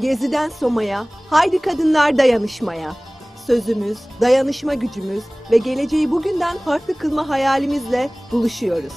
Geziden Soma'ya, haydi kadınlar dayanışmaya. Sözümüz, dayanışma gücümüz ve geleceği bugünden farklı kılma hayalimizle buluşuyoruz.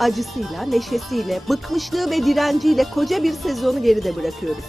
Acısıyla, neşesiyle, bıkmışlığı ve direnciyle koca bir sezonu geride bırakıyoruz.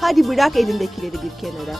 Hadi bırak elindekileri bir kenara.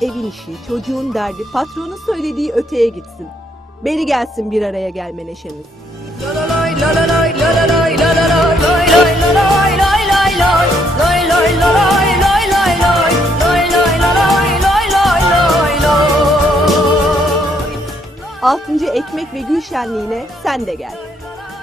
Evin işi, çocuğun derdi, patronun söylediği öteye gitsin. Beri gelsin bir araya gelme neşemiz. Altıncı Ekmek ve Gül Şenliği'ne sen de gel.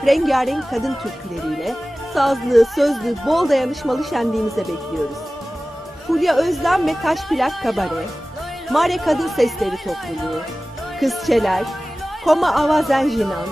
Rengarenk kadın türküleriyle sazlı, sözlü, bol dayanışmalı şenliğimize bekliyoruz. Fulya Özlem ve Taş Plak Kabare, Mare Kadın Sesleri Topluluğu, Kızçeler, Koma Avazen Jinan,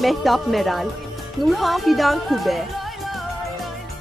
Mehtap Meral, Nurhan Fidan Kube,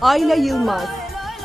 Ayla Yılmaz,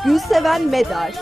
Gülseven Medar,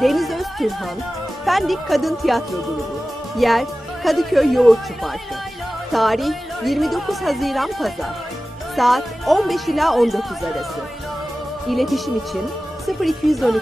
Deniz Öztürhan, Pendik Kadın Tiyatro Grubu, Yer Kadıköy Yoğurtçu Parkı, Tarih 29 Haziran Pazar, Saat 15 ila 19 arası. İletişim için 0212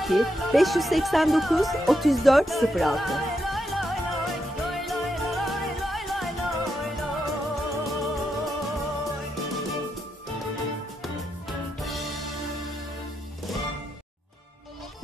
589 3406.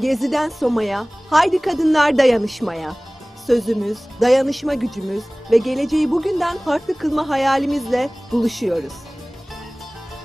Geziden Soma'ya, haydi kadınlar dayanışmaya. Sözümüz, dayanışma gücümüz ve geleceği bugünden farklı kılma hayalimizle buluşuyoruz.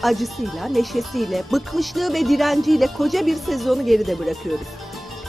Acısıyla, neşesiyle, bıkmışlığı ve direnciyle koca bir sezonu geride bırakıyoruz.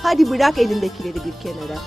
Hadi bırak elindekileri bir kenara.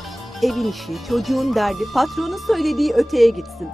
Evin işi, çocuğun derdi, patronun söylediği öteye gitsin.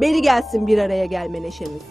Beri gelsin bir araya gelme neşemiz.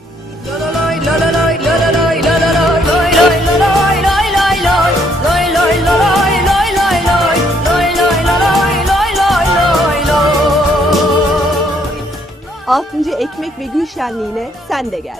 Altıncı Ekmek ve Gül Şenliği'ne sen de gel.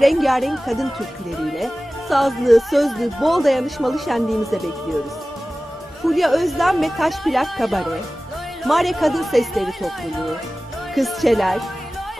Rengarenk kadın türküleriyle sazlı, sözlü, bol dayanışmalı şenliğimize bekliyoruz. Fulya Özlem ve Taş Plak Kabare, Mare Kadın Sesleri Topluluğu, Kızçeler,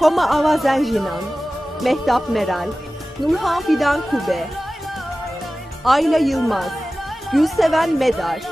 Koma Avazen Jinan, Mehtap Meral, Nurhan Fidan Kube, Ayla Yılmaz, Gülseven Medar,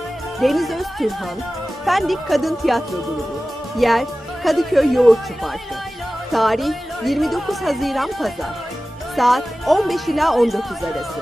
Deniz Öztürhan, Pendik Kadın Tiyatro Grubu, Yer Kadıköy Yoğurtçu Parkı, Tarih 29 Haziran Pazar, Saat 15 ila 19 arası.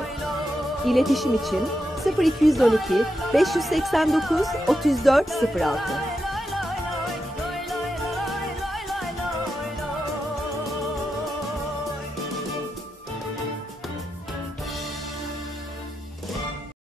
İletişim için 0212 589 3406.